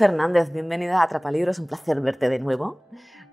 Fernández, bienvenida a Atrapalibros, un placer verte de nuevo.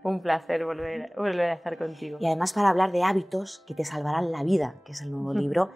Un placer volver, volver a estar contigo. Y además para hablar de hábitos que te salvarán la vida, que es el nuevo libro.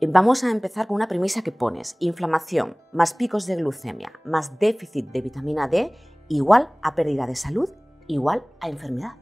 Eh, vamos a empezar con una premisa que pones. Inflamación más picos de glucemia más déficit de vitamina D igual a pérdida de salud, igual a enfermedad.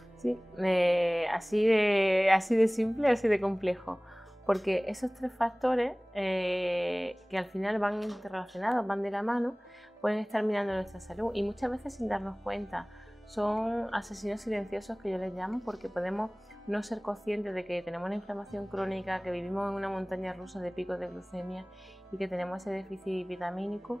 Sí, eh, así, de, así de simple, así de complejo. Porque esos tres factores, eh, que al final van interrelacionados, van de la mano, pueden estar mirando nuestra salud y muchas veces sin darnos cuenta. Son asesinos silenciosos que yo les llamo porque podemos no ser conscientes de que tenemos una inflamación crónica, que vivimos en una montaña rusa de picos de glucemia y que tenemos ese déficit vitamínico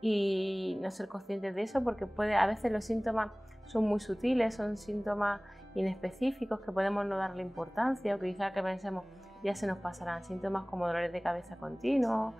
y no ser conscientes de eso porque puede, a veces los síntomas son muy sutiles, son síntomas inespecíficos que podemos no darle importancia o que quizás que pensemos ya se nos pasarán síntomas como dolores de cabeza continuos,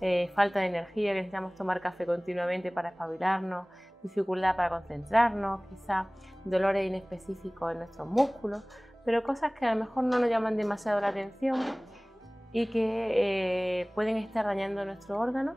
eh, falta de energía, que necesitamos tomar café continuamente para espabilarnos, dificultad para concentrarnos, quizás dolores inespecíficos en nuestros músculos, pero cosas que a lo mejor no nos llaman demasiado la atención y que eh, pueden estar dañando nuestro órgano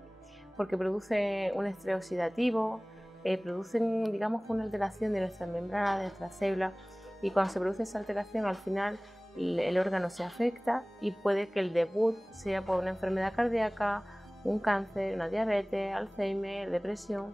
porque producen un estrés oxidativo, eh, producen digamos una alteración de nuestras membranas, de nuestras células y cuando se produce esa alteración al final el órgano se afecta y puede que el debut sea por una enfermedad cardíaca, un cáncer, una diabetes, Alzheimer, depresión.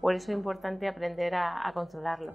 Por eso es importante aprender a, controlarlo.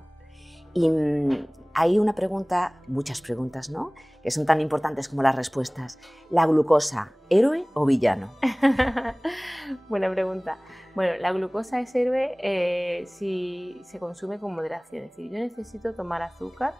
Y mm, hay una pregunta, muchas preguntas, ¿no? Que son tan importantes como las respuestas. ¿La glucosa, héroe o villano? Buena pregunta. Bueno, la glucosa es héroe eh, si se consume con moderación. Es decir, yo necesito tomar azúcar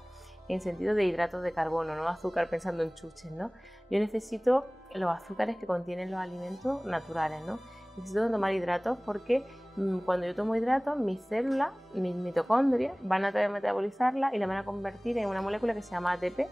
en sentido de hidratos de carbono, no azúcar pensando en chuches, ¿no? Yo necesito los azúcares que contienen los alimentos naturales, ¿no? Necesito tomar hidratos porque mm, cuando yo tomo hidratos, mis células, mis mitocondrias, van a metabolizarla y la van a convertir en una molécula que se llama ATP, que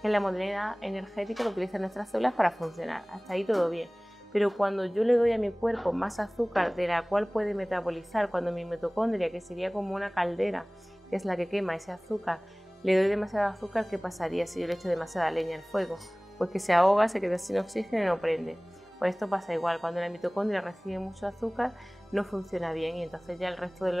es la moneda energética que utilizan nuestras células para funcionar. Hasta ahí todo bien. Pero cuando yo le doy a mi cuerpo más azúcar de la cual puede metabolizar, cuando mi mitocondria, que sería como una caldera, que es la que quema ese azúcar, le doy demasiado azúcar, ¿qué pasaría si yo le echo demasiada leña al fuego? Pues que se ahoga, se queda sin oxígeno y no prende. Pues esto pasa igual, cuando la mitocondria recibe mucho azúcar no funciona bien y entonces ya el resto del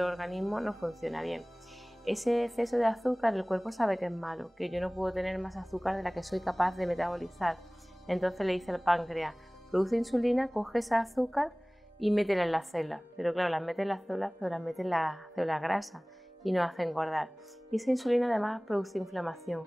organismo no funciona bien. Ese exceso de azúcar el cuerpo sabe que es malo, que yo no puedo tener más azúcar de la que soy capaz de metabolizar. Entonces le dice al páncreas, produce insulina, coge esa azúcar y métela en las células. Pero claro, las mete en las células, pero las mete en las células grasas y nos hace engordar. Y esa insulina además produce inflamación,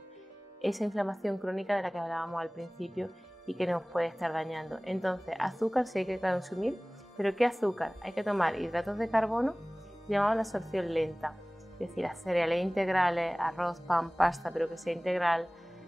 esa inflamación crónica de la que hablábamos al principio y que nos puede estar dañando. Entonces, azúcar sí hay que consumir, pero ¿qué azúcar? Hay que tomar hidratos de carbono llamado la absorción lenta, es decir, cereales integrales, arroz, pan, pasta, pero que sea integral,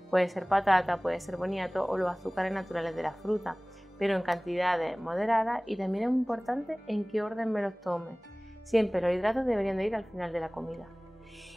puede ser patata, puede ser boniato o los azúcares naturales de la fruta, pero en cantidades moderadas y también es importante en qué orden me los tome Siempre los hidratos deberían de ir al final de la comida.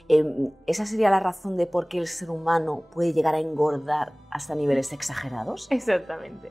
Em, ¿Esa sería la razón de por qué el ser humano puede llegar a engordar hasta niveles exagerados? Exactamente.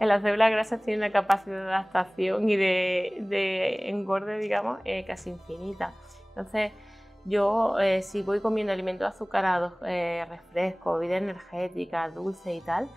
Las células grasas tienen una capacidad de adaptación y de, engorde, digamos, eh, casi infinita. Entonces, yo eh, si voy comiendo alimentos azucarados, eh, refrescos, vida energética, dulce y tal,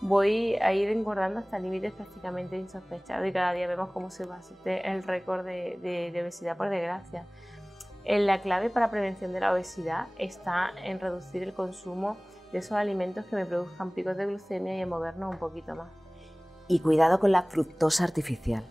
voy a ir engordando hasta límites prácticamente insospechados y cada día vemos cómo se va el récord de, obesidad por desgracia. La clave para prevención de la obesidad está en reducir el consumo de esos alimentos que me produzcan picos de glucemia y en movernos un poquito más. Y cuidado con la fructosa artificial.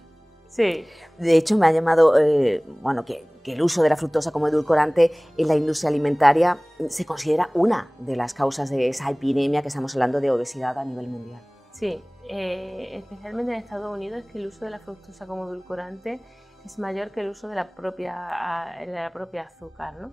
Sí. De hecho, me ha llamado, eh, bueno, que, el uso de la fructosa como edulcorante en la industria alimentaria se considera una de las causas de esa epidemia que estamos hablando de obesidad a nivel mundial. Sí, eh, especialmente en Estados Unidos que el uso de la fructosa como edulcorante es mayor que el uso de la propia, de la propia azúcar. ¿no?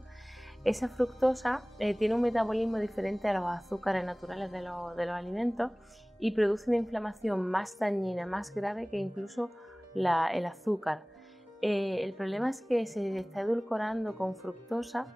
Esa fructosa eh, tiene un metabolismo diferente a los azúcares naturales de, de los alimentos y produce una inflamación más dañina, más grave que incluso el azúcar. Eh, el problema es que se está edulcorando con fructosa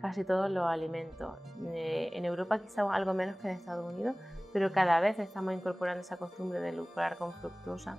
casi todos los alimentos. Eh, en Europa quizá algo menos que en Estados Unidos, pero cada vez estamos incorporando esa costumbre de edulcorar con fructosa.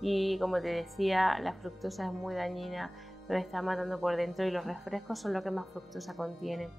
Y como te decía, la fructosa es muy dañina, nos está matando por dentro y los refrescos son lo que más fructosa contienen.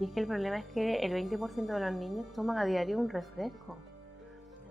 Y es que el problema es que el 20% de los niños toman a diario un refresco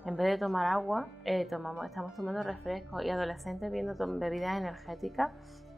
en vez de tomar agua, eh, tomamos, estamos tomando refrescos y adolescentes viendo bebidas energéticas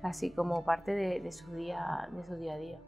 así como parte de, su, día, de su día a día.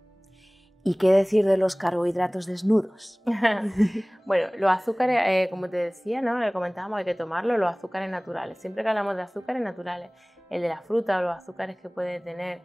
¿Y qué decir de los carbohidratos desnudos? bueno, los azúcares, eh, como te decía, ¿no? le comentábamos, hay que tomarlo, los azúcares naturales. Siempre que hablamos de azúcares naturales, el de la fruta o los azúcares que puede tener,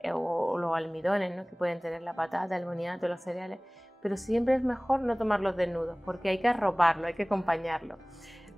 eh, o, los almidones ¿no? que pueden tener la patata, el boniato, los cereales, pero siempre es mejor no tomarlos desnudos, porque hay que arroparlo, hay que acompañarlo.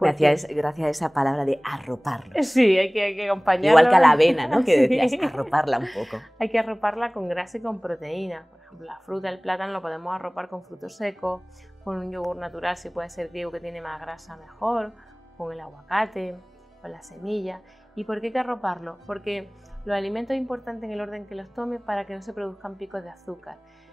Gracias, gracias a esa palabra de arroparlo. Sí, hay que, hay que acompañarlo. Igual que a la avena, ¿no? Que decías, arroparla un poco. Hay que arroparla con grasa y con proteína. Por ejemplo, la fruta, el plátano lo podemos arropar con frutos secos, con un yogur natural, si puede ser griego que tiene más grasa mejor, con el aguacate, con la semilla. ¿Y por qué hay que arroparlo? Porque los alimentos es importante en el orden que los tomes para que no se produzcan picos de azúcar.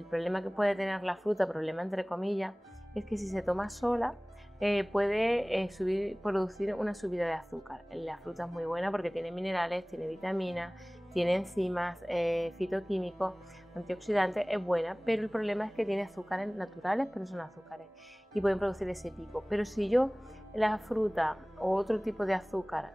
El problema que puede tener la fruta, problema entre comillas, es que si se toma sola, eh, puede eh, producir una subida de azúcar. La fruta es muy buena porque tiene minerales, tiene vitaminas, tiene enzimas, eh, fitoquímicos, antioxidantes, es buena, pero el problema es que tiene azúcares naturales, pero son azúcares y pueden producir ese pico. Pero si yo la fruta o otro tipo de azúcar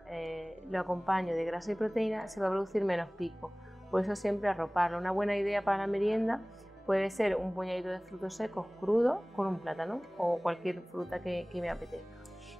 lo acompaño de grasa y proteína, se va a producir menos pico. Por eso siempre arroparlo. Una buena idea para la merienda Puede ser un puñadito de frutos secos crudo con un plátano o cualquier fruta que, me apetezca.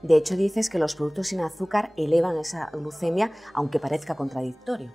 De hecho, dices que los productos sin azúcar elevan esa glucemia, aunque parezca contradictorio.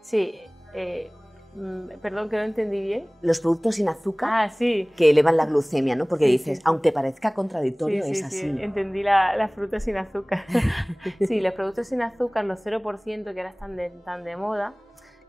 Sí, eh, mm, perdón que no entendí bien. Los productos sin azúcar ah, sí. que elevan la glucemia, ¿no? Porque dices, aunque parezca contradictorio, es así. Sí, entendí la, las frutas sin azúcar. sí, los productos sin azúcar, los 0% que ahora están tan de moda,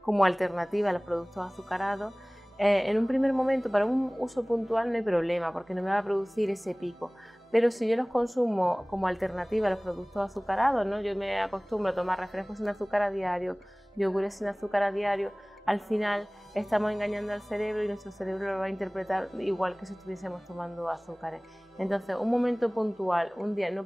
como alternativa a los productos azucarados, eh, en un primer momento, para un uso puntual no hay problema, porque no me va a producir ese pico. Pero si yo los consumo como alternativa a los productos azucarados, ¿no? yo me acostumbro a tomar refrescos sin azúcar a diario, yogures sin azúcar a diario, al final estamos engañando al cerebro y nuestro cerebro lo va a interpretar igual que si estuviésemos tomando azúcares. Entonces, un momento puntual, un día, no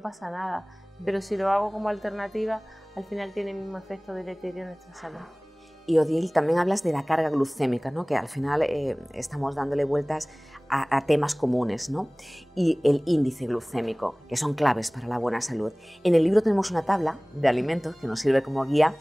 pasa nada, pero si lo hago como alternativa, al final tiene el mismo efecto deleterio en nuestra salud. Y Odil, también hablas de la carga glucémica, ¿no? que al final eh, estamos dándole vueltas a, temas comunes, ¿no? y el índice glucémico, que son claves para la buena salud. En el libro tenemos una tabla de alimentos que nos sirve como guía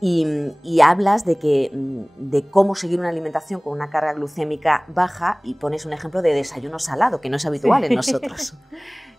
y, hablas de, que, mm, de cómo seguir una alimentación con una carga glucémica baja y pones un ejemplo de desayuno salado, que no es habitual en nosotros.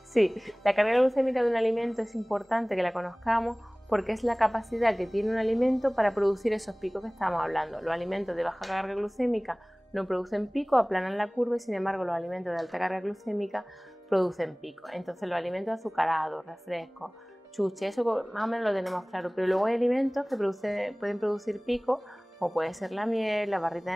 Sí, la carga glucémica de un alimento es importante que la conozcamos porque es la capacidad que tiene un alimento para producir esos picos que estamos hablando. Los alimentos de baja carga glucémica no producen pico, aplanan la curva y sin embargo los alimentos de alta carga glucémica producen pico. Entonces los alimentos azucarados, refrescos, chuche, eso más o menos lo tenemos claro, pero luego hay alimentos que pueden producir pico, como puede ser la miel, la barrita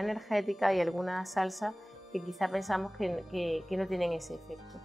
energética y algunas salsas que quizá pensamos que, no tienen ese efecto.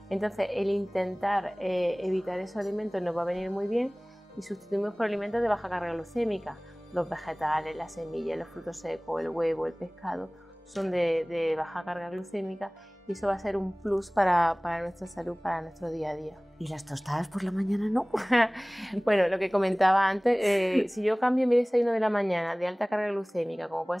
Entonces el intentar eh, evitar esos alimentos nos va a venir muy bien y sustituimos por alimentos de baja carga glucémica. Los vegetales, las semillas, los frutos secos, el huevo, el pescado son de, baja carga glucémica y eso va a ser un plus para, nuestra salud, para nuestro día a día. ¿Y las tostadas por la mañana no? bueno, lo que comentaba antes, eh, si yo cambio mi desayuno de la mañana de alta carga glucémica, como puede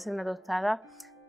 ser una tostada,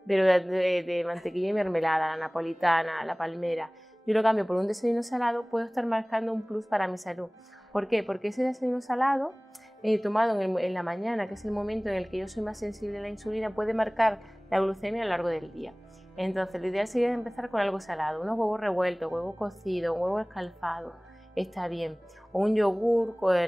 pero de, de mantequilla y mermelada, la napolitana, la palmera, yo lo cambio por un desayuno salado, puedo estar marcando un plus para mi salud. ¿Por qué? Porque ese desayuno salado eh, tomado en, la mañana, que es el momento en el que yo soy más sensible a la insulina, puede marcar la glucemia a lo largo del día. Entonces, lo ideal sería empezar con algo salado, unos huevos revueltos, huevo cocido, un huevo escalfado, está bien. O un yogur eh,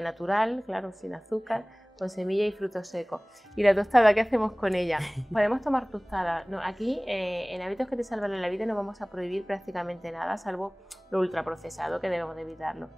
natural, claro, sin azúcar, con semilla y frutos secos. ¿Y la tostada qué hacemos con ella? Podemos tomar tostada. No, aquí, eh, en hábitos que te salvan la vida, no vamos a prohibir prácticamente nada, salvo lo ultraprocesado, que debemos de evitarlo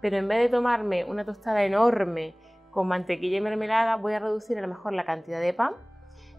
pero en vez de tomarme una tostada enorme con mantequilla y mermelada, voy a reducir a lo mejor la cantidad de pan.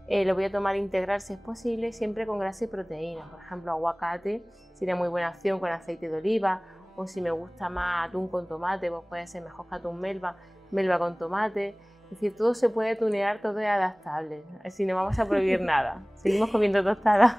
Eh, lo voy a tomar integral si es posible, siempre con grasa y proteína. Por ejemplo, aguacate sería muy buena opción con aceite de oliva, o si me gusta más atún con tomate, pues puede ser mejor que atún melva, melva con tomate. Es decir, todo se puede tunear, todo es adaptable. Así no vamos a prohibir nada. Seguimos comiendo tostada.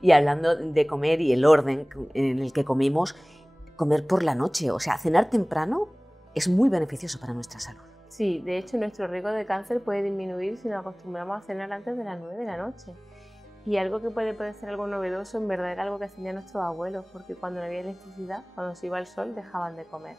Y hablando de comer y el orden en el que comimos, comer por la noche, o sea, cenar temprano es muy beneficioso para nuestra salud. Sí, de hecho nuestro riesgo de cáncer puede disminuir si nos acostumbramos a cenar antes de las 9 de la noche. Y algo que puede parecer algo novedoso, en verdad era algo que hacían nuestros abuelos, porque cuando no había electricidad, cuando se iba el sol, dejaban de comer.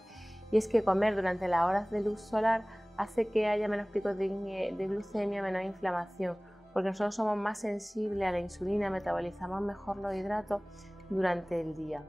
y es que comer durante las horas de luz solar hace que haya menos picos de, de glucemia, menos inflamación, porque nosotros somos más sensibles a la insulina, metabolizamos mejor los hidratos durante el día.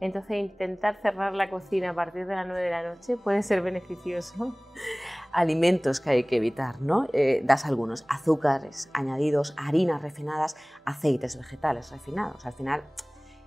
Entonces intentar cerrar la cocina a partir de las 9 de la noche puede ser beneficioso. Alimentos que hay que evitar, ¿no? Eh, das algunos, azúcares añadidos, harinas refinadas, aceites vegetales refinados. Al final,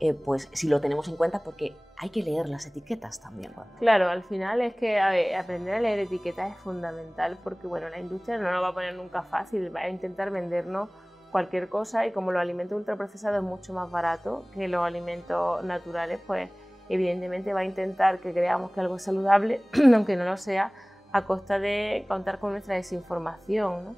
eh, pues si lo tenemos en cuenta porque hay que leer las etiquetas también. Claro, al final es que aprender a leer etiquetas es fundamental porque bueno, la industria no nos va a poner nunca fácil, va a intentar vendernos cualquier cosa y como los alimentos ultraprocesados es mucho más barato que los alimentos naturales, pues evidentemente va a intentar que creamos que algo es saludable, aunque no lo sea, a costa de contar con nuestra desinformación.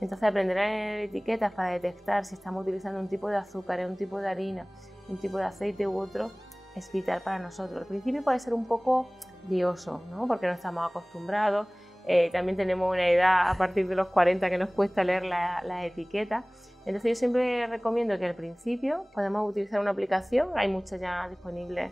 Entonces aprender a leer etiquetas para detectar si estamos utilizando un tipo de azúcar, un tipo de harina, un tipo de aceite u otro, es vital para nosotros. Al principio puede ser un poco lioso, ¿no? porque no estamos acostumbrados. Eh, también tenemos una edad a partir de los 40 que nos cuesta leer las la etiquetas. Entonces yo siempre recomiendo que al principio podemos utilizar una aplicación, hay muchas ya disponibles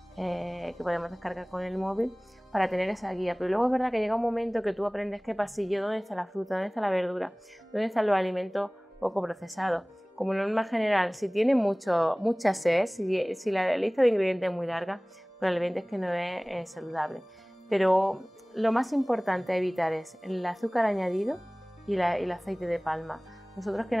eh, que podemos descargar con el móvil para tener esa guía. Pero luego es verdad que llega un momento que tú aprendes qué pasillo, dónde está la fruta, dónde está la verdura, dónde están los alimentos poco procesados. Como norma general, si tiene mucho, mucha sed, si, la lista de ingredientes es muy larga, probablemente es que no es, saludable. Pero lo más importante a evitar es el azúcar añadido y, el aceite de palma. Nosotros que en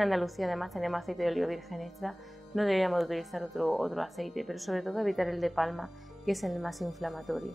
Andalucía además tenemos aceite de oliva virgen extra, no deberíamos utilizar otro, otro aceite, pero sobre todo evitar el de palma, que es el más inflamatorio.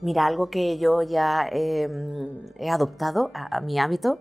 Mira, algo que yo ya em, he adoptado a, mi hábito,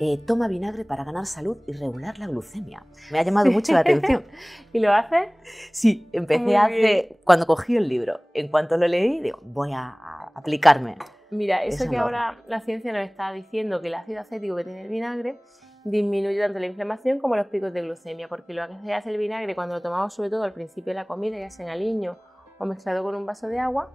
eh, toma vinagre para ganar salud y regular la glucemia. Me ha llamado mucho la atención. ¿Y lo haces? Sí, empecé hace, cuando cogí el libro. En cuanto lo leí, digo, voy a, aplicarme. Mira, eso que ahora la ciencia nos está diciendo que el ácido acético que tiene el vinagre disminuye tanto la inflamación como los picos de glucemia, porque lo que se hace el vinagre cuando lo tomamos sobre todo al principio de la comida, ya sea en aliño o mezclado con un vaso de agua,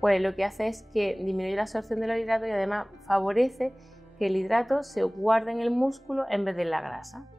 pues lo que hace es que disminuye la absorción de los hidratos y además favorece que el hidrato se guarde en el músculo en vez de en la grasa.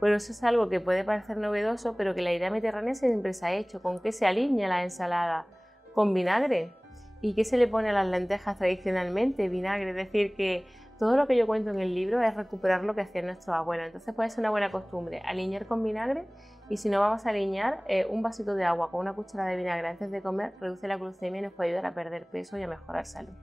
Pero eso es algo que puede parecer novedoso, pero que la idea mediterránea siempre se ha hecho. ¿Con qué se alinea la ensalada? Con vinagre. ¿Y qué se le pone a las lentejas tradicionalmente? Vinagre. Es decir, que todo lo que yo cuento en el libro es recuperar lo que hacían nuestros abuelos. Entonces puede ser una buena costumbre alinear con vinagre y si no vamos a alinear, eh, un vasito de agua con una cuchara de vinagre antes de comer reduce la glucemia y nos puede ayudar a perder peso y a mejorar salud.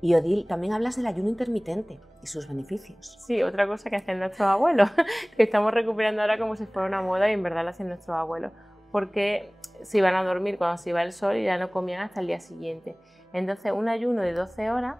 Y Odil, también hablas del ayuno intermitente y sus beneficios. Sí, otra cosa que hacen nuestros abuelos, que estamos recuperando ahora como si fuera una moda y en verdad lo hacen nuestros abuelos, porque se iban a dormir cuando se iba el sol y ya no comían hasta el día siguiente. Entonces, un ayuno de 12 horas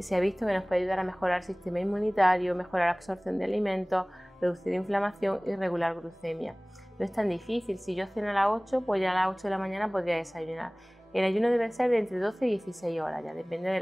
se ha visto que nos puede ayudar a mejorar el sistema inmunitario, mejorar la absorción de alimentos, reducir inflamación y regular glucemia. No es tan difícil, si yo ceno a las 8, pues ya a las 8 de la mañana podría desayunar. El ayuno debe ser de entre 12 y 16 horas, ya depende de,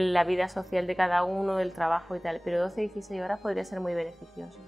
la vida social de cada uno, del trabajo y tal, pero 12 y 16 horas podría ser muy beneficioso.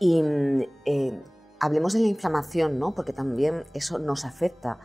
Y mm, eh, hablemos de la inflamación, ¿no? porque también eso nos afecta.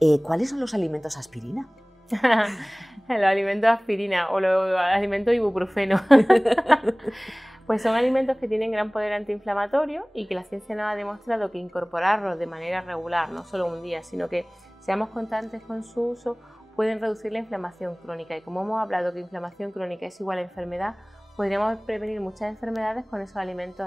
Eh, ¿Cuáles son los alimentos aspirina? los alimentos aspirina o los alimentos ibuprofeno. pues son alimentos que tienen gran poder antiinflamatorio y que la ciencia nos ha demostrado que incorporarlos de manera regular, no solo un día, sino que seamos constantes con su uso, pueden reducir la inflamación crónica. Y como hemos hablado que inflamación crónica es igual a enfermedad, podríamos prevenir muchas enfermedades con esos alimentos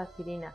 aspirina.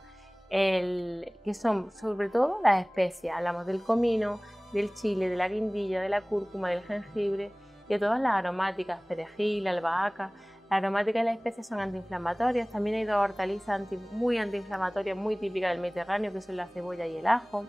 El, que son sobre todo las especias, hablamos del comino, del chile, de la guindilla, de la cúrcuma, del jengibre, y todas las aromáticas, perejil, albahaca. Las aromáticas y las especies son antiinflamatorias. También hay dos hortalizas muy antiinflamatorias, muy típicas del Mediterráneo, que son la cebolla y el ajo.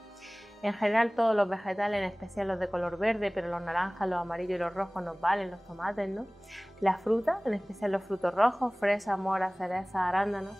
En general todos los vegetales, en especial los de color verde, pero los naranjas, los amarillos y los rojos nos valen, los tomates, ¿no? Las frutas, en especial los frutos rojos, fresa, mora, cereza, arándanos,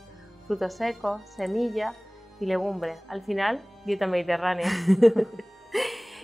frutos secos, semillas y legumbres. Al final, dieta mediterránea.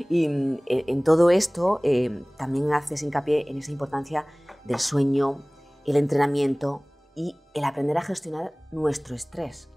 Y mm, e, en todo esto eh, también haces hincapié en esa importancia del sueño, el entrenamiento y el aprender a gestionar nuestro estrés.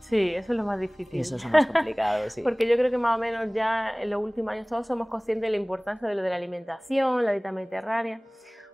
Sí, eso es lo más difícil. Eso es lo más complicado, sí. Porque yo creo que más o menos ya en los últimos años todos somos conscientes de la importancia de lo de la alimentación, la dieta mediterránea.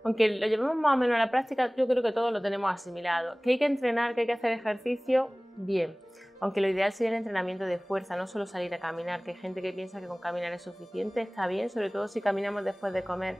Aunque lo llevemos más o menos a la práctica, yo creo que todos lo tenemos asimilado. Que hay que entrenar, que hay que hacer ejercicio, bien aunque lo ideal sería el entrenamiento de fuerza, no solo salir a caminar, que hay gente que piensa que con caminar es suficiente, está bien, sobre todo si caminamos después de comer,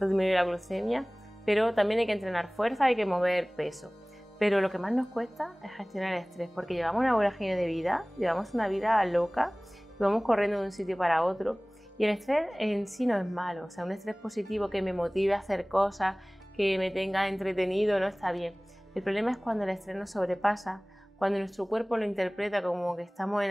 disminuir la glucemia, pero también hay que entrenar fuerza, hay que mover peso. Pero lo que más nos cuesta es gestionar el estrés, porque llevamos una vorágine de vida, llevamos una vida loca, vamos corriendo de un sitio para otro. Y el estrés en sí no es malo, o sea, un estrés positivo que me motive a hacer cosas, que me tenga entretenido, no está bien. El problema es cuando el estrés nos sobrepasa, cuando nuestro cuerpo lo interpreta como que estamos en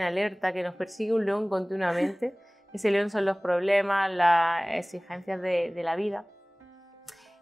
alerta, que nos persigue un león continuamente. Ese león son los problemas, las exigencias de, de la vida.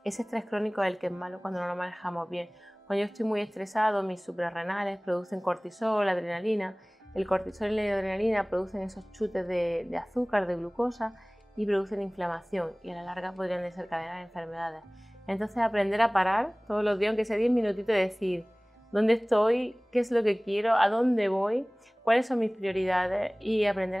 Ese estrés crónico es el que es malo cuando no lo manejamos bien. Cuando yo estoy muy estresado, mis suprarrenales producen cortisol, adrenalina. El cortisol y la adrenalina producen esos chutes de, azúcar, de glucosa y producen inflamación y a la larga podrían desencadenar enfermedades. Entonces aprender a parar todos los días, aunque sea 10 minutitos, y decir dónde estoy, qué es lo que quiero, a dónde voy, cuáles son mis prioridades y aprender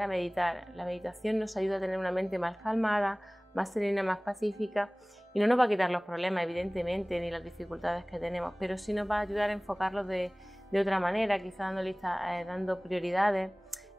a meditar. La meditación nos ayuda a tener una mente más calmada, más serena, más pacífica y no nos va a quitar los problemas, evidentemente, ni las dificultades que tenemos, pero sí nos va a ayudar a enfocarlos de, otra manera, quizá dando, lista, eh, dando prioridades,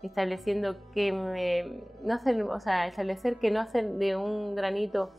estableciendo que no hacer, o sea, establecer que no hacer de un granito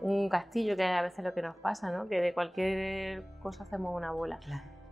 un castillo, que a veces es lo que nos pasa, ¿no? que de cualquier cosa hacemos una bola.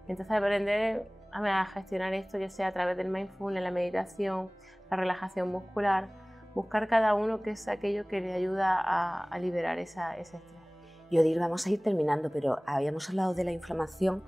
Entonces aprender a gestionar esto, ya sea a través del mindfulness, la meditación, la relajación muscular, buscar cada uno qué es aquello que le ayuda a, liberar esa, ese estrés. Y Odil, vamos a ir terminando, pero habíamos hablado de la inflamación.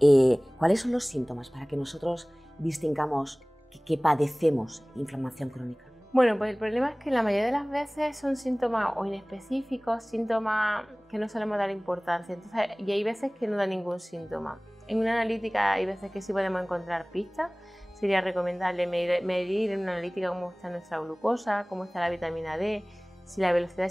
Eh, ¿Cuáles son los síntomas para que nosotros distingamos que, padecemos inflamación crónica? Bueno, pues el problema es que la mayoría de las veces son síntomas o inespecíficos, síntomas que no solemos dar importancia. Entonces, y hay veces que no da ningún síntoma. En una analítica hay veces que sí podemos encontrar pistas, sería recomendable medir en una analítica cómo está nuestra glucosa, cómo está la vitamina D, si la velocidad de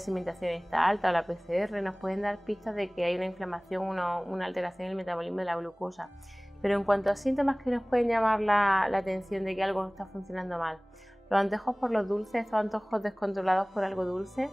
sedimentación está alta o la PCR, nos pueden dar pistas de que hay una inflamación, una, una alteración en el metabolismo de la glucosa. Pero en cuanto a síntomas que nos pueden llamar la, la atención de que algo está funcionando mal, los antojos por los dulces, estos antojos descontrolados por algo dulce,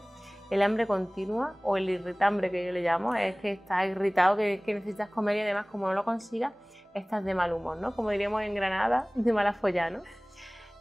el hambre continua o el irritambre que yo le llamo, es que estás irritado, que, necesitas comer y además como no lo consigas, estás de mal humor, ¿no? Como diríamos en Granada, de mala folla, ¿no?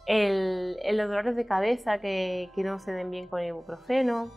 Los dolores de cabeza que, que no se den bien con ibuprofeno,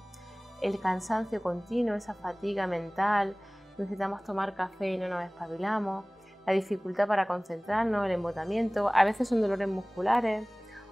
el cansancio continuo, esa fatiga mental, necesitamos tomar café y no nos espabilamos, la dificultad para concentrarnos, el embotamiento, a veces son dolores musculares,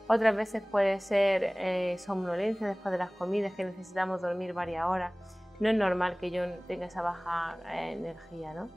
otras veces puede ser eh, somnolencia después de las comidas, que necesitamos dormir varias horas. No es normal que yo tenga esa baja eh, energía, ¿no?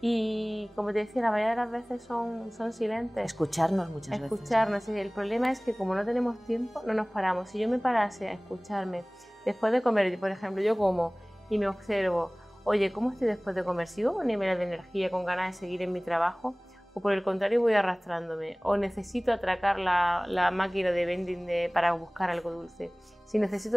Y como te decía, la mayoría de las veces son, son silentes. Escucharnos muchas veces. Escucharnos. El problema es que como no tenemos tiempo, no nos paramos. Si yo me parase a escucharme después de comer, por ejemplo, yo como y me observo, oye, ¿cómo estoy después de comer? ¿Sigo con niveles de energía, con ganas de seguir en mi trabajo? O por el contrario voy arrastrándome, o necesito atracar la, la máquina de vending de, para buscar algo dulce. Si necesito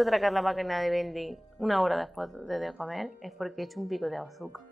atracar la máquina de vending una hora después de, comer, es porque he hecho un pico de azúcar.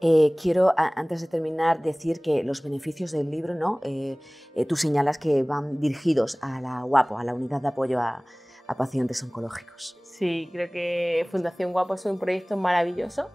Eh, quiero, antes de terminar, decir que los beneficios del libro, ¿no? Eh, eh, tú señalas que van dirigidos a la UAPO, a la Unidad de Apoyo a, a Pacientes Oncológicos. Sí, creo que Fundación UAPO es un proyecto maravilloso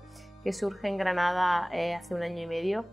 que surge en Granada hace un año y medio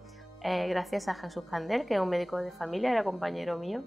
eh, gracias a Jesús Candel, que es un médico de familia, era compañero mío,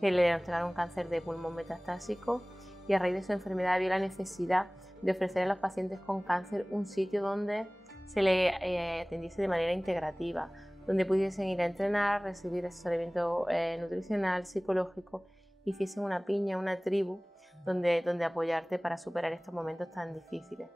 que le diagnosticaron cáncer de pulmón metastásico y a raíz de su enfermedad vio la necesidad de ofrecer a los pacientes con cáncer un sitio donde se le eh, atendiese de manera integrativa, donde pudiesen ir a entrenar, recibir asesoramiento eh, nutricional, psicológico, hiciesen una piña, una tribu donde, donde apoyarte para superar estos momentos tan difíciles.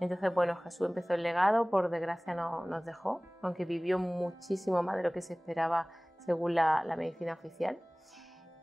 Entonces, bueno, Jesús empezó el legado, por desgracia no, nos dejó, aunque vivió muchísimo más de lo que se esperaba según la, medicina oficial.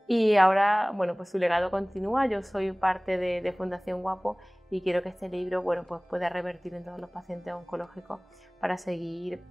Y ahora, bueno, pues su legado continúa. Yo soy parte de, Fundación Guapo y quiero que este libro, bueno, pues pueda revertir en todos los pacientes oncológicos para seguir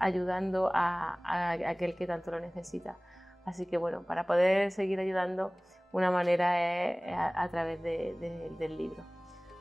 ayudando a, aquel que tanto lo necesita. Así que, bueno, para poder seguir ayudando, una manera es a, través del libro.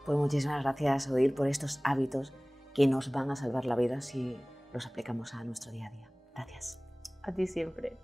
Pues muchísimas gracias, Odil, por estos hábitos que nos van a salvar la vida si los aplicamos a nuestro día a día. Gracias. A ti siempre.